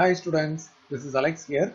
Hi students, this is Alex here.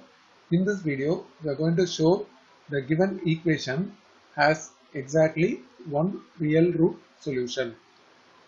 In this video, we are going to show the given equation has exactly one real root solution.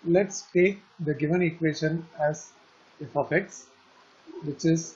Let's take the given equation as f of x, which is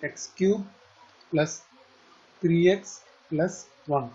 x cube plus 3x plus 1.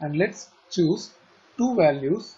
And let's choose two values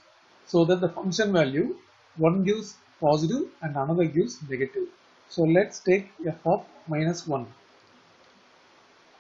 so that the function value one gives positive and another gives negative. So let's take f of minus 1.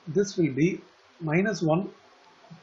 This will be minus 1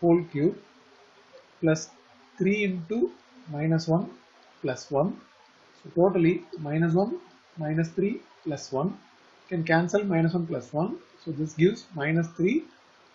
whole cube plus 3 into minus 1 plus 1. So totally minus 1 minus 3 plus 1 can cancel minus 1 plus 1. So this gives minus 3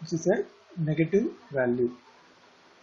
which is a negative value.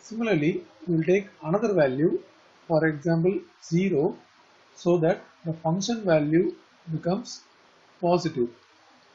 Similarly, we will take another value for example 0 so that the function value becomes positive.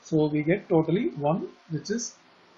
So we get totally 1 which is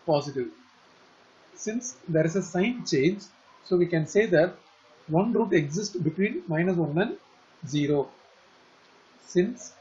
positive. Since there is a sign change, so we can say that one root exists between minus 1 and 0. Since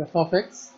f of x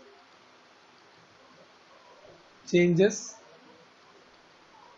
changes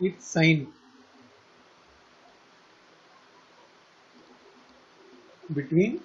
its sign between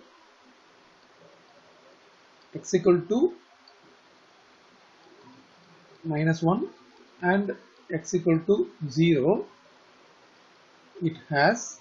x equal to minus 1 and x equal to 0 it has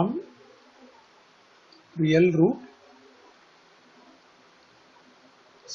one real root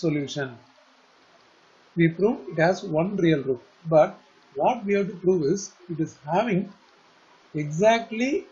solution we prove it has one real root but what we have to prove is it is having exactly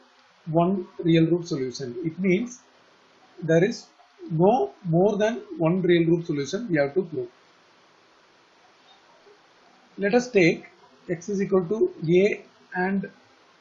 one real root solution. It means there is no more than one real root solution we have to prove. Let us take x is equal to a and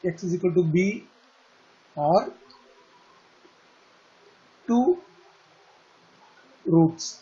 x is equal to b or two roots.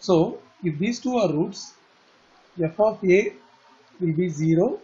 So if these two are roots, f of a will be 0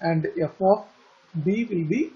and f of b will be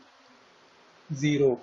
0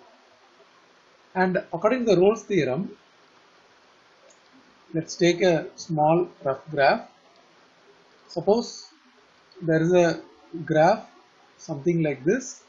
and according to the Rolle's theorem let's take a small rough graph. Suppose there is a graph something like this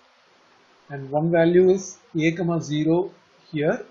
and one value is a comma 0 here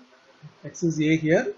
x is a here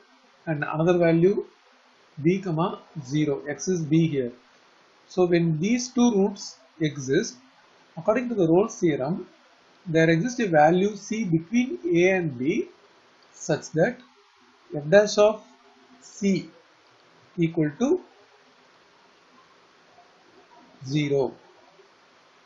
and another value b comma 0 x is b here. So when these two roots exist according to the Rolle's theorem there exists a value c between a and b such that f dash of c equal to 0.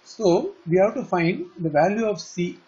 So we have to find the value of c.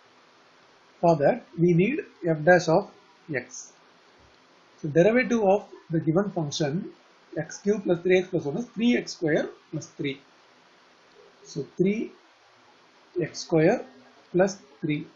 For that we need f dash of x. So derivative of the given function x cube plus 3x plus 1 is 3x square plus 3. So 3x square plus 3.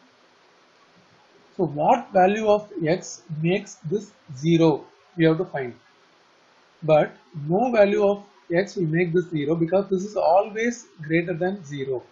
So what value of x makes this 0 we have to find. But no value of x will make this 0 because this is always greater than 0.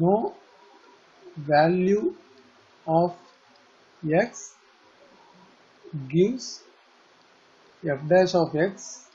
No value of x gives f dash of x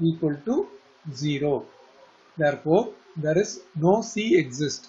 equal to 0. Therefore, there is no c exist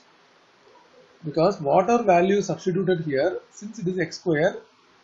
because whatever value substituted here since it is x square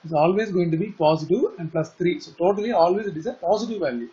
is always going to be positive and plus 3 so totally always it is a positive value.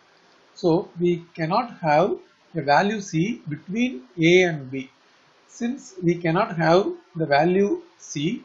So we cannot have a value c between a and b. Since we cannot have the value c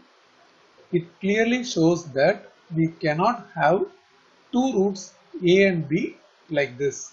it clearly shows that we cannot have two roots a and b like this.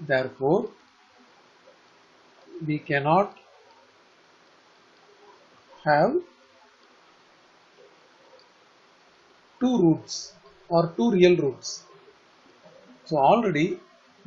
Therefore we cannot have two roots or two real roots. So already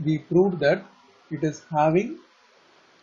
we proved that it is having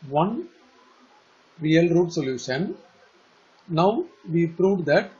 one real root solution. Now we proved that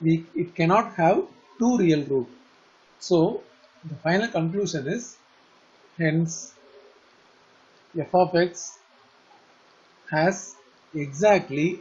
we it cannot have two real root. So the final conclusion is hence f of x has exactly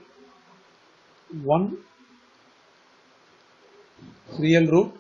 one real root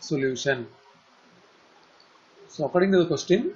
solution. So according to the question,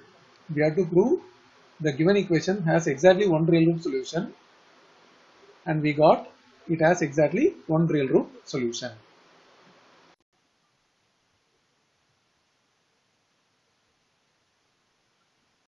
we have to prove the given equation has exactly one real root solution and we got it has exactly one real root solution.